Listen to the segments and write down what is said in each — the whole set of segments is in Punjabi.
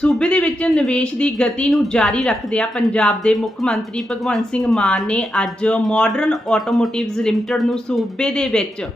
ਸੂਬੇ ਦੇ ਵਿੱਚ ਨਿਵੇਸ਼ ਦੀ ਗਤੀ ਨੂੰ ਜਾਰੀ ਰੱਖਦਿਆਂ ਪੰਜਾਬ ਦੇ ਮੁੱਖ ਮੰਤਰੀ ਭਗਵੰਤ ਸਿੰਘ ਮਾਨ ਨੇ ਅੱਜ ਮਾਡਰਨ ਆਟੋਮੋਟਿਵਜ਼ ਲਿਮਟਿਡ ਨੂੰ ਸੂਬੇ ਦੇ ਵਿੱਚ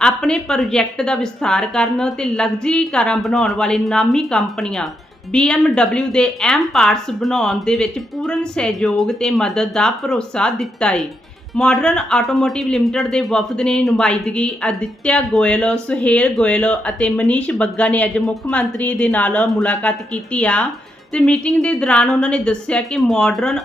ਆਪਣੇ ਪ੍ਰੋਜੈਕਟ ਦਾ ਵਿਸਥਾਰ ਕਰਨ ਤੇ ਲਗਜ਼ਰੀ ਕਾਰਾਂ ਬਣਾਉਣ ਵਾਲੇ ਨਾਮੀ ਕੰਪਨੀਆਂ BMW ਦੇ ਐਮ ਪਾਰਟਸ ਬਣਾਉਣ ਦੇ ਵਿੱਚ ਪੂਰਨ ਸਹਿਯੋਗ ਤੇ ਮਦਦ ਦਾ ਭਰੋਸਾ ਦਿੱਤਾ ਹੈ ਮਾਡਰਨ ਆਟੋਮੋਟਿਵ ਲਿਮਟਿਡ ਦੇ ਵਫਦ ਨੇ ਨੁਮਾਇੰਦਗੀ ਅਦਿੱਤਿਆ ਗੋਇਲ, ਸੁਹੇਲ ਗੋਇਲ ਅਤੇ ਮਨੀਸ਼ ਬੱਗਾ ਨੇ ਅੱਜ ਮੁੱਖ ਮੰਤਰੀ ਦੇ ਨਾਲ ਮੁਲਾਕਾਤ ਕੀਤੀ ਆ। ਤੇ ਮੀਟਿੰਗ ਦੇ ਦੌਰਾਨ ਉਹਨਾਂ ਨੇ ਦੱਸਿਆ ਕਿ ਮਾਡਰਨ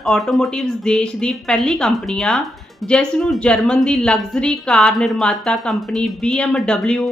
ਆਟੋਮੋਟਿਵਸ ਦੇਸ਼ ਦੀ ਪਹਿਲੀ ਕੰਪਨੀ ਆ, ਜਿਸ ਨੂੰ ਜਰਮਨ ਦੀ ਲਗਜ਼ਰੀ ਕਾਰ ਨਿਰਮਾਤਾ ਕੰਪਨੀ BMW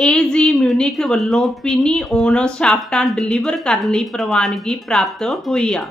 AG ਮਿਊਨਿਕ ਵੱਲੋਂ ਪਿਨੀ ਓਨ ਸ਼ਾਫਟਾਂ ਡਿਲੀਵਰ ਕਰਨ ਲਈ ਪ੍ਰਵਾਨਗੀ ਪ੍ਰਾਪਤ ਹੋਈ ਆ।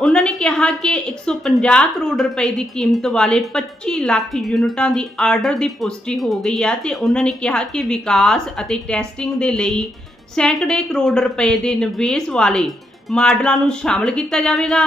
ਉਹਨਾਂ ਨੇ ਕਿਹਾ ਕਿ 150 ਕਰੋੜ ਰੁਪਏ ਦੀ ਕੀਮਤ ਵਾਲੇ 25 ਲੱਖ ਯੂਨਿਟਾਂ ਦੀ ਆਰਡਰ ਦੀ ਪੁਸ਼ਟੀ ਹੋ ਗਈ ਆ ਤੇ ਉਹਨਾਂ ਨੇ ਕਿਹਾ ਕਿ ਵਿਕਾਸ ਅਤੇ ਟੈਸਟਿੰਗ ਦੇ ਲਈ ਸੈਂਕੜੇ ਕਰੋੜ ਰੁਪਏ ਦੇ ਨਿਵੇਸ਼ ਵਾਲੇ ਮਾਡਲਾਂ ਨੂੰ ਸ਼ਾਮਲ ਕੀਤਾ ਜਾਵੇਗਾ।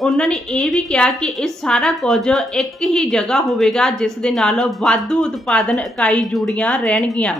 ਉਹਨਾਂ ਨੇ ਇਹ ਵੀ ਕਿਹਾ ਕਿ ਇਹ ਸਾਰਾ ਕੁਝ ਇੱਕ ਹੀ ਜਗ੍ਹਾ ਹੋਵੇਗਾ ਜਿਸ ਦੇ ਨਾਲ ਵਾਧੂ ਉਤਪਾਦਨ ਇਕਾਈ ਜੁੜੀਆਂ ਰਹਿਣਗੀਆਂ।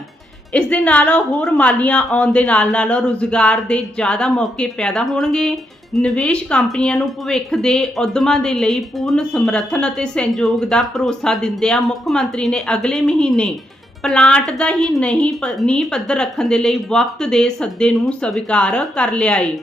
ਇਸ ਦੇ ਨਾਲ ਹੋਰ ਮਾਲੀਆਂ ਆਉਣ ਦੇ ਨਾਲ ਨਾਲ ਰੁਜ਼ਗਾਰ ਦੇ ਜ਼ਿਆਦਾ ਮੌਕੇ ਪੈਦਾ ਹੋਣਗੇ। ਨਿਵੇਸ਼ ਕੰਪਨੀਆਂ ਨੂੰ ਭਵਿੱਖ ਦੇ ਉਦਮਾਂ ਦੇ ਲਈ ਪੂਰਨ ਸਮਰਥਨ ਅਤੇ ਸਹਿਯੋਗ ਦਾ ਭਰੋਸਾ ਦਿੰਦਿਆਂ ਮੁੱਖ ਮੰਤਰੀ ਨੇ ਅਗਲੇ ਮਹੀਨੇ ਪਲਾਂਟ ਦਾ ਹੀ ਨਹੀਂ ਨੀਂਹ ਪੱਧਰ ਰੱਖਣ ਦੇ ਲਈ ਵਕਤ ਦੇ ਸੱਦੇ ਨੂੰ ਸਵੀਕਾਰ ਕਰ ਲਿਆ ਏ।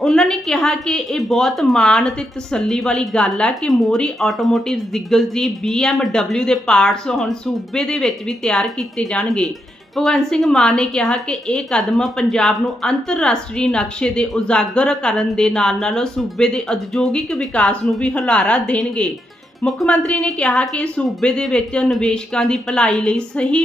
ਉਹਨਾਂ ਨੇ ਕਿਹਾ ਕਿ ਇਹ ਬਹੁਤ ਮਾਣ ਤੇ ਤਸੱਲੀ ਵਾਲੀ ਗੱਲ ਆ ਕਿ ਮੋਰੀ ਆਟੋਮੋਟਿਵ ਦਿੱਗਜ ਦੀ BMW ਦੇ ਪਾਰਟਸ ਹੁਣ ਸੂਬੇ ਦੇ ਵਿੱਚ ਵੀ ਤਿਆਰ ਕੀਤੇ ਜਾਣਗੇ। ਭਗਵੰਤ ਸਿੰਘ ਮਾਨ ਨੇ ਕਿਹਾ ਕਿ ਇਹ ਕਦਮ ਪੰਜਾਬ ਨੂੰ ਅੰਤਰਰਾਸ਼ਟਰੀ ਨਕਸ਼ੇ ਦੇ ਉਜਾਗਰ ਕਰਨ ਦੇ ਨਾਲ-ਨਾਲ ਸੂਬੇ ਦੇ ਉਦਯੋਗਿਕ ਵਿਕਾਸ ਨੂੰ ਵੀ ਹੁਲਾਰਾ ਦੇਣਗੇ। ਮੁੱਖ ਮੰਤਰੀ ਨੇ ਕਿਹਾ ਕਿ ਸੂਬੇ ਦੇ ਵਿੱਚ ਨਿਵੇਸ਼ਕਾਂ ਦੀ ਭਲਾਈ ਲਈ ਸਹੀ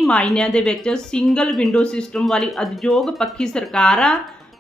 ਮਾਇਨਿਆਂ ਦੇ ਵਿੱਚ ਸਿੰਗਲ ਵਿੰਡੋ ਸਿਸਟਮ ਵਾਲੀ ਉਦਯੋਗ ਪੱਖੀ ਸਰਕਾਰ ਆ।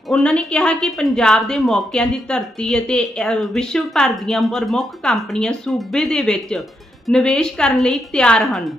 ਉਹਨਾਂ ਨੇ ਕਿਹਾ ਕਿ ਪੰਜਾਬ ਦੇ ਮੌਕਿਆਂ ਦੀ ਧਰਤੀ ਅਤੇ ਵਿਸ਼ਵ ਭਰ ਦੀਆਂ ਪ੍ਰਮੁੱਖ ਕੰਪਨੀਆਂ ਸੂਬੇ ਦੇ ਵਿੱਚ ਨਿਵੇਸ਼ ਕਰਨ ਲਈ ਤਿਆਰ ਹਨ।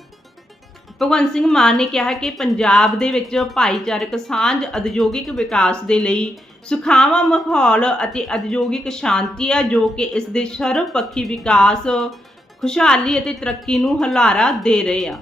ਭਗਵੰਤ ਸਿੰਘ ਮਾਨ ਨੇ ਕਿਹਾ ਕਿ ਪੰਜਾਬ ਦੇ ਵਿੱਚ ਭਾਈਚਾਰਕ, ਸਾਂਝ, ਉਦਯੋਗਿਕ ਵਿਕਾਸ ਦੇ ਲਈ ਸੁਖਾਵਾਂ, ਮਾਹੌਲ ਅਤੇ ਉਦਯੋਗਿਕ ਸ਼ਾਂਤੀ ਹੈ ਜੋ ਕਿ ਇਸ ਦੇ ਸਰਵਪੱਖੀ ਵਿਕਾਸ, ਖੁਸ਼ਹਾਲੀ ਅਤੇ ਤਰੱਕੀ ਨੂੰ ਹੁਲਾਰਾ ਦੇ ਰਹੇ ਆ।